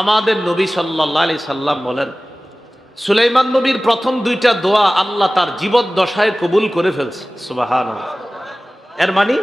আমাদের নবী সাল্লাহ আলি সাল্লাম বলেন, সুলাইমান নবীর প্রথম দুইটা দোয়া আল্লাহ তার জীবদ্দশায় কবুল করে ফেলছে। সুবাহান এর মানে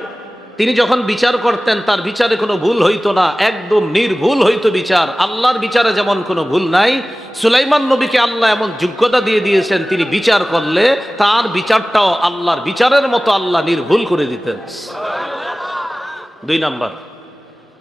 তিনি যখন বিচার করতেন, তার বিচারে কোনো ভুল হইতো না, একদম নির্ভুল হইতো বিচার। আল্লাহর বিচারে যেমন কোনো ভুল নাই, সুলাইমান নবীকে আল্লাহ এমন যোগ্যতা দিয়ে দিয়েছেন, তিনি বিচার করলে তার বিচারটাও আল্লাহর বিচারের মতো আল্লাহ নির্ভুল করে দিতেন। দুই নাম্বার,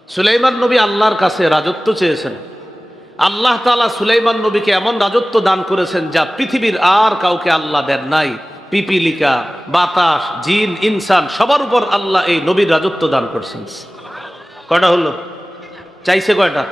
সুলাইমান নবী আল্লাহর কাছে রাজত্ব চেয়েছেন। আল্লাহ তালা সুলাইমান নবীকে এমন রাজত্ব দান করেছেন যা পৃথিবীর আর কাউকে আল্লাহ দেন নাই। পিপিলিকা, বাতাস, জিন, ইনসান, সবার উপর আল্লাহ এই নবীর রাজত্ব দান করছেন। কয়টা হলো? চাইছে কয়টা?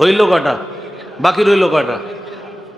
হইল কয়টা? বাকি রইল কয়টা?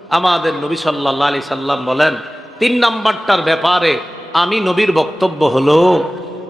আমাদের নবী সাল্লাহ আলি সাল্লাম বলেন, তিন নাম্বারটার ব্যাপারে আমি নবীর বক্তব্য হলো,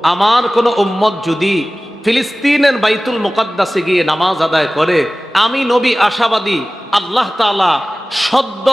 আমার কোনো উম্মত যদি ফিলিস্তিনের বাইতুল মোকাদ্দাসে গিয়ে নামাজ আদায় করে, আমি নবী আশাবাদী, আল্লাহ তালা সদ্য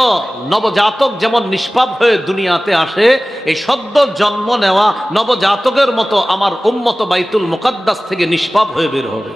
নবজাতক যেমন নিষ্পাপ হয়ে দুনিয়াতে আসে, এই সদ্য জন্ম নেওয়া নবজাতকের মতো আমার উম্মত বাইতুল মোকাদ্দাস থেকে নিষ্পাপ হয়ে বের হবে।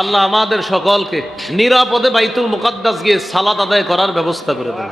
আল্লাহ আমাদের সকলকে নিরাপদে বাইতুল মুকাদ্দাস গিয়ে সালাদ আদায় করার ব্যবস্থা করে দেন।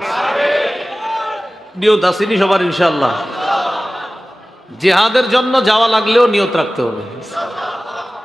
নিয়ত আসেনি সবার ইনশাল্লাহ জেহাদের জন্য যাওয়া লাগলেও নিয়ত রাখতে হবে।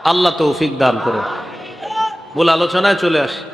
আল্লাহ তৌফিক দান করে। বলে আলোচনায় চলে আসে।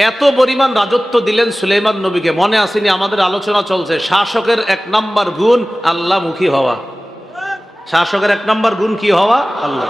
এত পরিমাণ রাজত্ব দিলেন সুলেমান নবীকে, মনে আসেনি আমাদের আলোচনা চলছে। শাসকের এক নাম্বার গুণ আল্লাহ মুখী হওয়া। শাসকের এক নাম্বার গুণ কি হওয়া? আল্লাহ।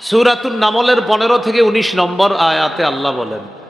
সুরাতুল নামলের পনেরো থেকে ১৯ নম্বর আয়াতে আল্লাহ বলেন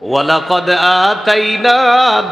ওয়ালাকাদ আতাইনা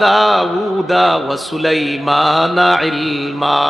দাউদা ওয়া সুলাইমানা ইলমা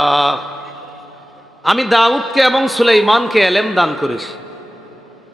আমি দাউদকে এবং সুলাইমানকে এলেম দান করেছি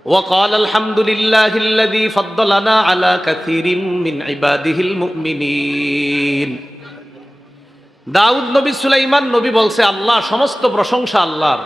وقال الحمد لله الذي فضلنا على كثير من عباده المؤمنين দাউদ নবী সুলাইমান নবী বলছে আল্লাহ সমস্ত প্রশংসা আল্লাহর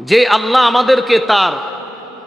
যে আল্লাহ আমাদেরকে তার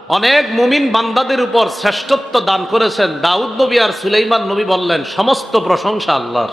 অনেক মুমিন বান্দাদের উপর শ্রেষ্ঠত্ব দান করেছেন। দাউদ নবী আর সুলাইমান নবী বললেন, সমস্ত প্রশংসা আল্লাহর।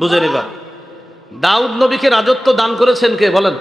বুঝে এবার দাউদ নবীকে রাজত্ব দান করেছেন কে? বলেন।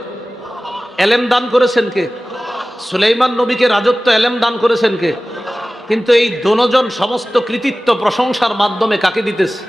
এলেম দান করেছেন কে? সুলাইমান নবীকে রাজত্ব, এলেম দান করেছেন কে? কিন্তু এই দোনোজন সমস্ত কৃতিত্ব প্রশংসার মাধ্যমে কাকে দিতেছে?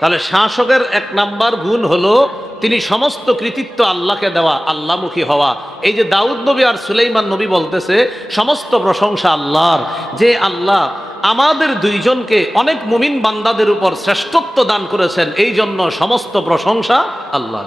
তাহলে শাসকের এক নাম্বার গুণ হলো তিনি সমস্ত কৃতিত্ব আল্লাহকে দেওয়া আল্লাহমুখী হওয়া এই যে দাউদ নবী আর সুলাইমান নবী বলতেছে সমস্ত প্রশংসা আল্লাহর যে আল্লাহ আমাদের দুইজনকে অনেক মুমিন বান্দাদের উপর শ্রেষ্ঠত্ব দান করেছেন এই জন্য সমস্ত প্রশংসা আল্লাহ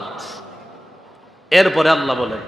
এরপরে আল্লাহ বলেন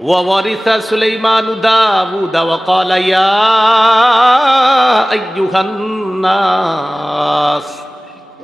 وورث سليمان داود وقال يا أيها الناس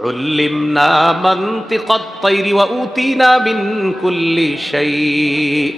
علمنا منطق الطير وأوتينا من كل شيء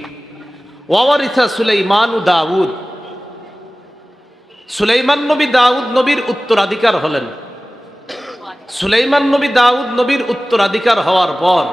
وورث سليمان داود সুলাইমান নবী দাউদ নবীর উত্তরাধিকার হলেন সুলাইমান নবী দাউদ নবীর উত্তরাধিকার হওয়ার পর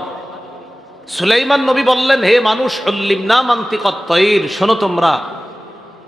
সুলাইমান নবী বললেন হে মানুষ উল্লিমনা মান্তিকত্তইর শোনো তোমরা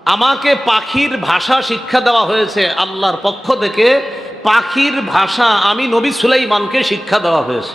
আমাকে পাখির ভাষা শিক্ষা দেওয়া হয়েছে আল্লাহর পক্ষ থেকে পাখির ভাষা আমি নবী সুলাইমানকে শিক্ষা দেওয়া হয়েছে।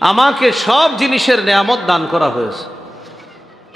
আমাকে সব জিনিসের নেয়ামত দান করা হয়েছে।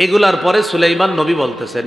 এগুলার পরে সুলাইমান নবী বলতেছেন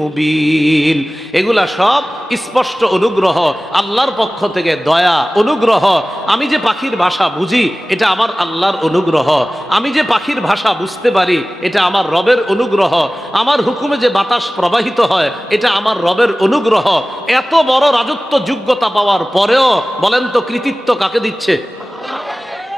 মুবিন। এগুলা সব স্পষ্ট অনুগ্রহ, আল্লাহর পক্ষ থেকে দয়া, অনুগ্রহ। আমি যে পাখির ভাষা বুঝি, এটা আমার আল্লাহর অনুগ্রহ। আমি যে পাখির ভাষা বুঝতে পারি, এটা আমার রবের অনুগ্রহ। আমার হুকুমে যে বাতাস প্রবাহিত হয়, এটা আমার রবের অনুগ্রহ। এত বড় রাজত্ব যোগ্যতা পাওয়ার পরেও বলেন তো কৃতিত্ব কাকে দিচ্ছে?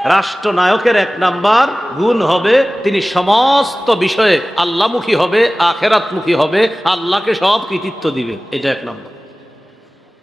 রাষ্ট্রনায়কের এক নাম্বার গুণ হবে, তিনি সমস্ত বিষয়ে আল্লাহমুখী হবে, আখেরাতমুখী হবে, আল্লাহকে সব কৃতিত্ব দিবে। এটা এক নাম্বার।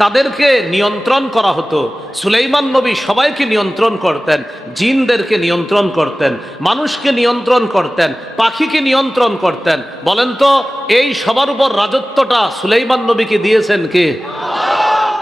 তাদেরকে নিয়ন্ত্রণ করা হতো সুলাইমান নবী সবাইকে নিয়ন্ত্রণ করতেন জিনদেরকে নিয়ন্ত্রণ করতেন মানুষকে নিয়ন্ত্রণ করতেন পাখিকে নিয়ন্ত্রণ করতেন বলেন তো এই সবার উপর রাজত্বটা সুলাইমান নবীকে দিয়েছেন কে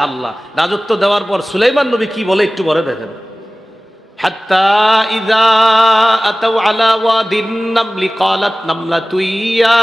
আল্লাহ রাজত্ব দেওয়ার পর সুলাইমান নবী কি বলে একটু বলে দেখেন حتى إذا أتوا على واد النمل قالت نملة يا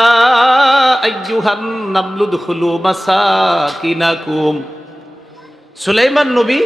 أيها النمل ادخلوا مساكنكم সুলাইমান নবী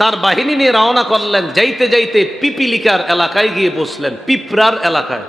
তার বাহিনী নিয়ে রওনা করলেন যাইতে যাইতে পিপিলিকার এলাকায় গিয়ে বসলেন পিপরার এলাকায়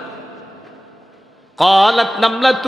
قالت نملة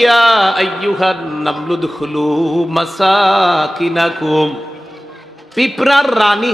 يا أيها النمل ادخلوا مساكنكم পিপরার রানী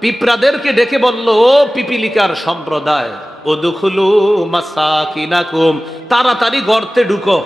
পিঁপড়াদেরকে ডেকে বলল ও পিপিলিকার সম্প্রদায় ও দুখুলু মাসাকিনাকুম তাড়াতাড়ি গর্তে ঢুকো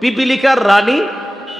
পিপিলিকার রানী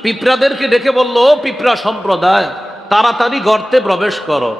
পিঁপড়াদেরকে ডেকে বলল পিঁপড়া সম্প্রদায় তাড়াতাড়ি গর্তে প্রবেশ করো।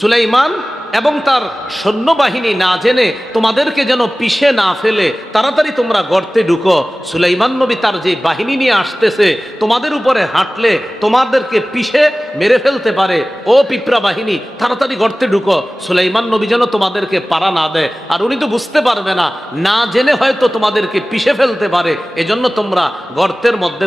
সুলাইমান এবং তার সৈন্যবাহিনী না জেনে তোমাদেরকে যেন পিষে না ফেলে, তাড়াতাড়ি তোমরা গর্তে ঢুকো। সুলাইমান নবী তার যে বাহিনী নিয়ে আসতেছে, তোমাদের উপরে হাঁটলে তোমাদেরকে পিষে মেরে ফেলতে পারে। ও পিঁপড়া বাহিনী, তাড়াতাড়ি গর্তে ঢুকো। সুলাইমান নবী যেন তোমাদেরকে পারা না দেয়। আর উনি তো বুঝতে পারবে না না জেনে হয়তো তোমাদেরকে পিষে ফেলতে পারে। এজন্য তোমরা গর্তের মধ্যে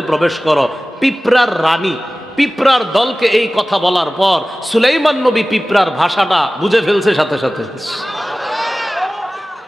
প্রবেশ করো। পিঁপড়ার রানী পিঁপড়ার দলকে এই কথা বলার পর সুলাইমান নবী পিঁপড়ার ভাষাটা বুঝে ফেলছে সাথে সাথে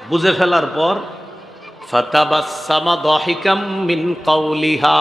বুঝে ফেলার পর ফাতাবাসামা দহিকাম মিন কাউলিহা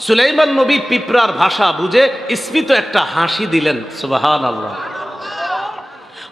সুলাইমান নবী পিঁপড়ার ভাষা বুঝে স্মিত একটা হাসি দিলেন সুবাহান আল্লাহ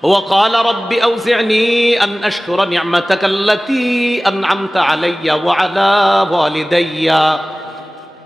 وقال رب أوزعني أن أشكر نعمتك التي أنعمت علي وعلى والدي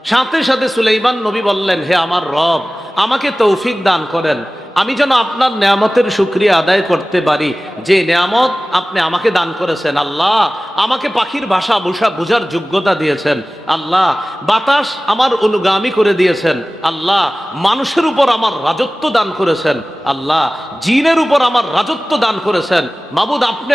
সাথে সাথে সুলাইমান নবী বললেন, হে আমার রব, আমাকে তৌফিক দান করেন। আমি যেন আপনার নেয়ামতের সুক্রিয়া আদায় করতে পারি। যে নেয়ামত আপনি আমাকে দান করেছেন, আল্লাহ, আমাকে পাখির ভাষা বুঝা বুঝার যোগ্যতা দিয়েছেন, আল্লাহ, বাতাস আমার অনুগামী করে দিয়েছেন, আল্লাহ, মানুষের উপর আমার রাজত্ব দান করেছেন, আল্লাহ, জিনের উপর আমার রাজত্ব দান করেছেন। মাবুদ, আপনি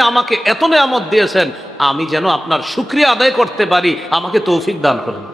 আমাকে এত নেয়ামত দিয়েছেন, আমি যেন আপনার সুক্রিয়া আদায় করতে পারি। আমাকে তৌফিক দান করেন।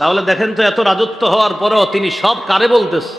তাহলে দেখেন তো এত রাজত্ব হওয়ার পরেও তিনি সব কারে বলতেছে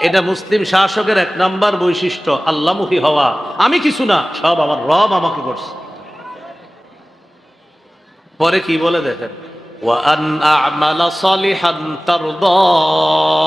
এটা মুসলিম শাসকের এক নাম্বার বৈশিষ্ট্য আল্লামুখী হওয়া আমি কিছু না সব আমার রব আমাকে করছে পরে কি বলে দেখেন وأن أعمل صالحا ترضاه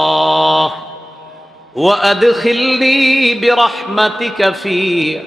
وأدخلني برحمتك في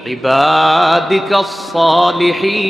عبادك الصالحين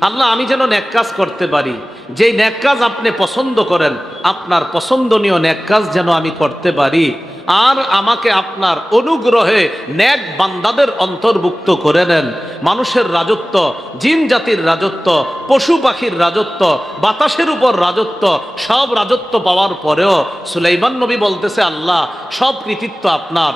আল্লাহ, আমি যেন ন্যাক কাজ করতে পারি। যেই ন্যাক কাজ আপনি পছন্দ করেন, আপনার পছন্দনীয় ন্যাক কাজ যেন আমি করতে পারি। আর আমাকে আপনার অনুগ্রহে ন্যাক বান্দাদের অন্তর্ভুক্ত করে নেন। মানুষের রাজত্ব, জিন জাতির রাজত্ব, পশু পাখির রাজত্ব, বাতাসের উপর রাজত্ব, সব রাজত্ব পাওয়ার পরেও সুলাইমান নবী বলতেছে, আল্লাহ, সব কৃতিত্ব আপনার,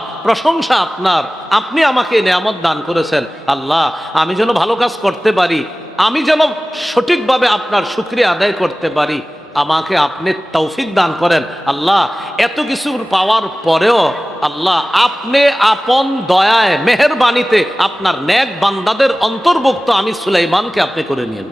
প্রশংসা আপনার। আপনি আমাকে নেয়ামত দান করেছেন। আল্লাহ, আমি যেন ভালো কাজ করতে পারি আমি যেন সঠিকভাবে আপনার শুক্রিয়া আদায় করতে পারি, আমাকে আপনি তৌফিক দান করেন। আল্লাহ, এত কিছুর পাওয়ার পরেও আল্লাহ, আপনি আপন দয়ায়, মেহরবানিতে আপনার ন্যাক বান্দাদের অন্তর্ভুক্ত আমি সুলাইমানকে আপনি করে নিয়ে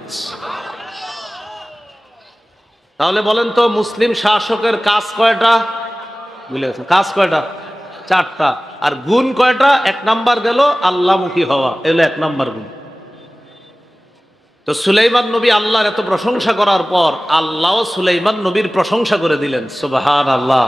তাহলে বলেন তো, মুসলিম শাসকের কাজ কয়টা? বুঝলে গেছেন? কাজ কয়টা? চারটা। আর গুণ কয়টা? এক নাম্বার গেল আল্লাহমুখী হওয়া। এলো এক নাম্বার গুণ। তো সুলাইমান নবী আল্লাহর এত প্রশংসা করার পর আল্লাহ সুলাইমান নবীর প্রশংসা করে দিলেন সুবাহান আল্লাহ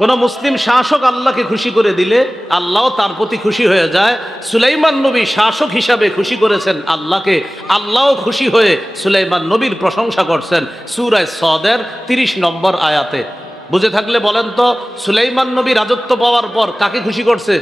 কোন মুসলিম শাসক আল্লাহকে খুশি করে দিলে আল্লাহ তার প্রতি খুশি হয়ে যায়, সুলাইমান নবী শাসক হিসাবে খুশি করেছেন আল্লাহকে আল্লাহ খুশি হয়ে সুলাইমান নবীর প্রশংসা করছেন, সুরায় সদের তিরিশ নম্বর আয়াতে। বুঝে থাকলে বলেন তো, সুলাইমান নবী রাজত্ব পাওয়ার পর কাকে খুশি করছে?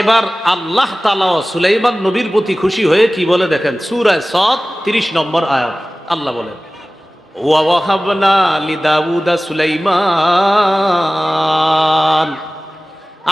এবার আল্লাহ তালা সুলাইমান নবীর প্রতি খুশি হয়ে কি বলে দেখেন? সুরায় সৎ তিরিশ নম্বর আয়াত। আল্লাহ বলেন সুলাইমান।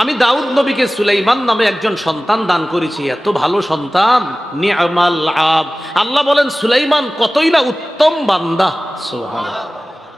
আমি দাউদ নবীকে সুলাইমান নামে একজন সন্তান দান করেছি, এত ভালো সন্তান। আল্লাহ বলেন, সুলাইমান কতই না উত্তম বান্দা। সুবহান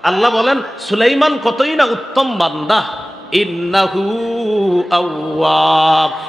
আল্লাহ বলেন, সুলাইমান কতই না উত্তম বান্দা।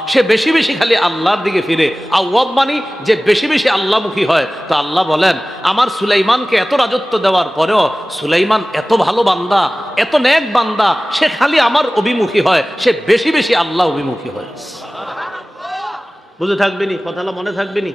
সে বেশি বেশি খালি আল্লাহর দিকে ফিরে। আউয়াব মানে যে বেশি বেশি আল্লাহমুখী হয়। তো আল্লাহ বলেন, আমার সুলাইমানকে এত রাজত্ব দেওয়ার পরেও সুলাইমান এত ভালো বান্দা, এত ন্যাক বান্দা, সে খালি আমার অভিমুখী হয়। সে বেশি বেশি আল্লাহ অভিমুখী হয়। বুঝে থাকবে নি? কথাটা মনে থাকবে নি?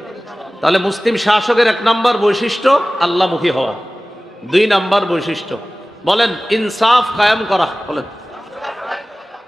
তাহলে মুসলিম শাসকের এক নাম্বার বৈশিষ্ট্য আল্লাহমুখী হওয়া। দুই নাম্বার বৈশিষ্ট্য। বলেন, ইনসাফ কায়েম করা। বলেন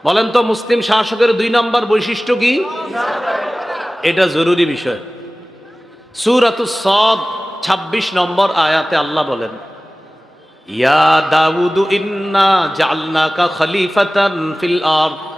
বলেন তো মুসলিম শাসকের দুই নাম্বার বৈশিষ্ট্য কি এটা জরুরি বিষয় সুরাতু সদ ২৬ নম্বর আয়াতে আল্লাহ বলেন ইয়া দাউদু ইন্না জাআলনাকা খলিফাতান ফিল আরদ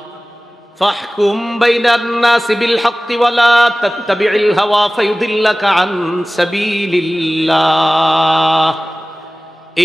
فاحكم بين الناس بالحق ولا تتبع الهوى فيضلك عن سبيل الله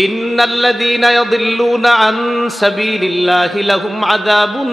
ইন্নাল্লাযীনা ইয়াদিল্লুনা আন সাবিলিল্লাহি লাহুম আযাবুন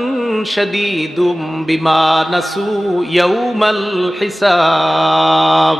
শাদীদুম বিমা নাসু ইয়াউমাল হিসাব।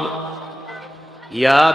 ইয়া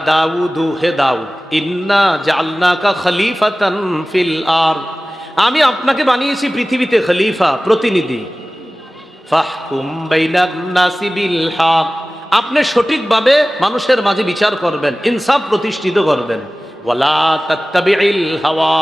হে দাউদ, ইন্না জাআলনাকা খলিফাতান ফিল আরদ। আমি আপনাকে বানিয়েছি পৃথিবীতে খলিফা, প্রতিনিধি। ফাহকুম বাইনান নাসি বিল আপনি সঠিকভাবে মানুষের মাঝে বিচার করবেন, ইনসাফ প্রতিষ্ঠিত করবেন। হাওয়া।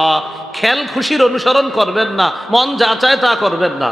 খেল খুশির অনুসরণ করবেন না, মন যা চায় তা করবেন না।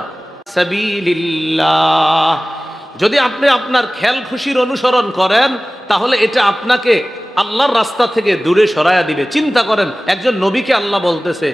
যদি আপনি আপনার খেল খুশির অনুসরণ করেন, তাহলে এটা আপনাকে আল্লাহর রাস্তা থেকে দূরে সরাইয়া দিবে। চিন্তা করেন, একজন নবীকে আল্লাহ বলতেছে,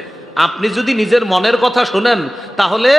আপনি যদি নিজের মনের কথা শোনেন, তাহলে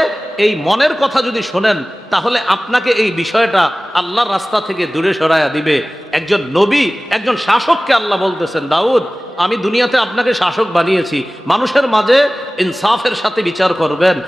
এই মনের কথা যদি শোনেন, তাহলে আপনাকে এই বিষয়টা আল্লাহর রাস্তা থেকে দূরে সরাইয়া দিবে। একজন নবী, একজন শাসককে আল্লাহ বলতেছেন, দাউদ আমি দুনিয়াতে আপনাকে শাসক বানিয়েছি। মানুষের মাঝে ইনসাফের সাথে বিচার করবেন।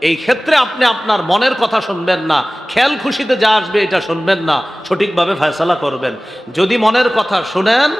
এই ক্ষেত্রে আপনি আপনার মনের কথা শুনবেন না। খেয়াল খুশিতে যা আসবে এটা শুনবেন না। সঠিকভাবে ফয়সালা করবেন। যদি মনের কথা শুনেন,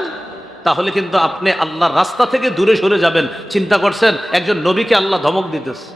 তাহলে কিন্তু আপনি আল্লাহর রাস্তা থেকে দূরে সরে যাবেন। চিন্তা করছেন, একজন নবীকে আল্লাহ ধমক দিতেছে।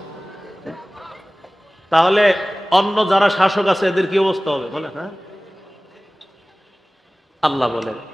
তাহলে অন্য যারা শাসক আছে, এদের কি অবস্থা হবে? বলে হ্যাঁ? আল্লাহ বলেন।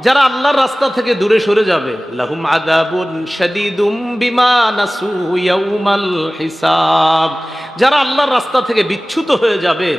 যারা আল্লাহর রাস্তা থেকে দূরে সরে যাবে যারা আল্লাহর রাস্তা থেকে বিচ্যুত হয়ে যাবে,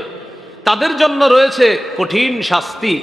তাদের জন্য রয়েছে কঠিন শাস্তি।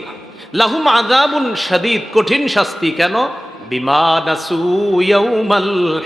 লাহুম আদাবুন শাদীদ, কঠিন শাস্তি কেন?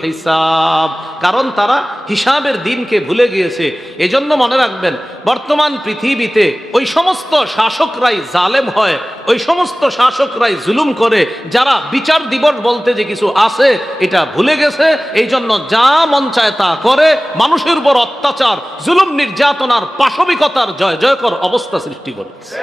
হিসাব। কারণ তারা হিসাবের দিনকে ভুলে গিয়েছে। এজন্য মনে রাখবেন, বর্তমান পৃথিবীতে ওই সমস্ত শাসকরাই জালেম হয়, ওই সমস্ত শাসকরাই জুলুম করে, যারা বিচার দিবস বলতে যে কিছু আছে, এটা ভুলে গেছে। এই জন্য যা মন চায় তা করে। মানুষের উপর অত্যাচার, জুলুম নির্যাতনার পাশবিকতার জয়, জয়কর অবস্থা সৃষ্টি করেছে।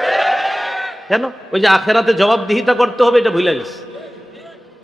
কেন? ওই যে আখেরাতে জবাবদিহিতা করতে হবে, এটা ভুলে গেছে।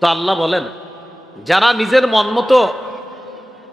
তো আল্লাহ বলেন, যারা নিজের মন মতো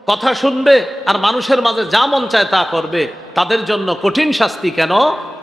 কথা শুনবে আর মানুষের মাঝে যা মন চায় তা করবে, তাদের জন্য কঠিন শাস্তি কেন?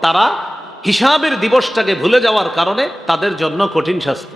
তারা হিসাবের দিবসটাকে ভুলে যাওয়ার কারণে তাদের জন্য কঠিন শাস্তি।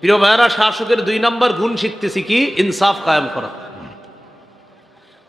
প্রিয় ভাইয়েরা, শাসকের দুই নম্বর গুণ শিখতেছি কি? ইনসাফ কায়েম করা।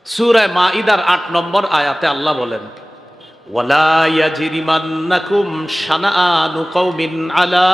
সুরায় মা ইদার আট নম্বর আয়াতে আল্লাহ বলেন ولا يجرمنكم شنآن قوم على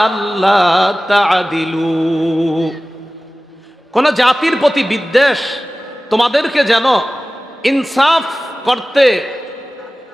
ألا تعدلوا কোন জাতির প্রতি বিদ্বেষ তোমাদেরকে যেন ইনসাফ করতে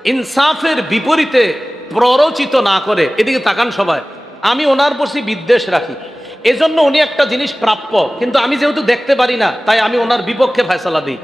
ইনসাফের বিপরীতে প্ররোচিত না করে এদিকে তাকান সবাই আমি ওনার প্রতি বিদ্বেষ রাখি এজন্য উনি একটা জিনিস প্রাপ্য কিন্তু আমি যেহেতু দেখতে পারি না তাই আমি ওনার বিপক্ষে ফয়সালা দিই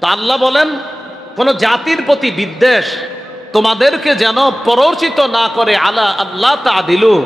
তো আল্লাহ বলেন কোন জাতির প্রতি বিদ্বেষ তোমাদেরকে যেন প্ররোচিত না করে, আলা আল্লাহ তা দিলু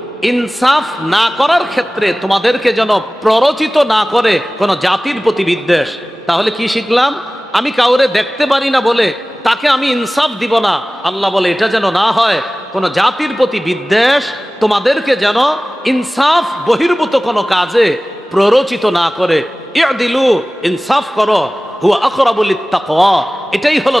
ইনসাফ না করার ক্ষেত্রে তোমাদেরকে যেন প্ররোচিত না করে কোনো জাতির প্রতি বিদ্বেষ। তাহলে কি শিখলাম? আমি কাউরে দেখতে পারি না বলে তাকে আমি ইনসাফ দিব না। আল্লাহ বলে, এটা যেন না হয়, কোন জাতির প্রতি বিদ্বেষ তোমাদেরকে যেন ইনসাফ বহির্ভূত কোনো কাজে প্ররোচিত না করে। ইয়া দিলু ইনসাফ করো। হুয়া আকরাবুল তাকওয়া এটাই হলো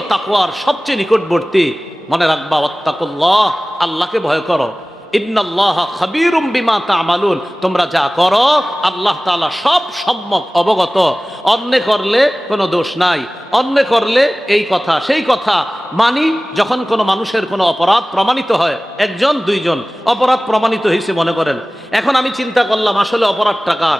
তাকুয়ার সবচেয়ে নিকটবর্তী। মনে রাখবা অত্তাকুল্লাহ আল্লাহকে ভয় করো। ইন্নাল্লাহ খাবীরুম বিমা তা'মালুন, তোমরা যা করো, আল্লাহ তাআলা সব সম্যক অবগত। অন্য করলে কোনো দোষ নাই, অন্য করলে এই কথা, সেই কথা মানি যখন কোনো মানুষের কোনো অপরাধ প্রমাণিত হয়, একজন, দুইজন, অপরাধ প্রমাণিত হয়েছে মনে করেন। এখন আমি চিন্তা করলাম, আসলে অপরাধ টাকার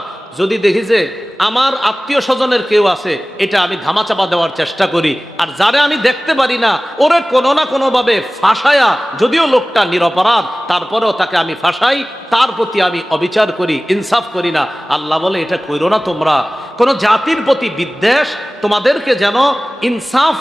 যদি দেখি যে আমার আত্মীয় স্বজনের কেউ আছে, এটা আমি ধামাচাপা দেওয়ার চেষ্টা করি, আর যারা আমি দেখতে পারি না, ওরে কোনো না কোনোভাবে ফাঁসায়া, যদিও লোকটা নিরপরাধ, তারপরেও তাকে আমি ফাঁসাই, তার প্রতি আমি অবিচার করি, ইনসাফ করি না। আল্লাহ বলে, এটা কইরো না তোমরা। কোন জাতির প্রতি বিদ্বেষ তোমাদেরকে যেন ইনসাফ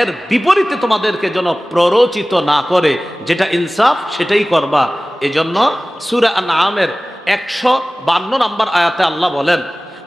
এর বিপরীতে তোমাদেরকে যেন প্ররোচিত না করে, যেটা ইনসাফ সেটাই করবা। এজন্য সুরা নামের একশো বান্ন নম্বর আয়াতে আল্লাহ বলেন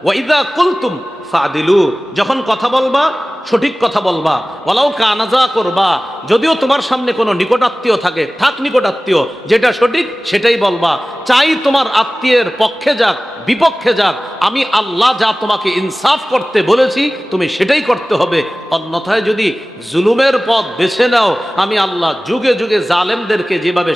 ওয়াইদা কুলতুম ফাদিলু যখন কথা বলবা সঠিক কথা বলবা। বলাও কানাজা করবা, যদিও তোমার সামনে কোনো নিকটাত্মীয় থাকে, থাক নিকটাত্মীয়, যেটা সঠিক সেটাই বলবা। চাই তোমার আত্মীয়ের পক্ষে যাক, বিপক্ষে যাক, আমি আল্লাহ যা তোমাকে ইনসাফ করতে বলেছি, তুমি সেটাই করতে হবে। অন্যথায় যদি জুলুমের পথ বেছে নাও, আমি আল্লাহ যুগে যুগে জালেমদেরকে যেভাবে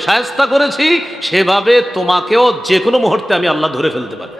সায়স্তা করেছি, সেভাবে তোমাকেও যে কোনো মুহূর্তে আমি আল্লাহ ধরে ফেলতে পারি।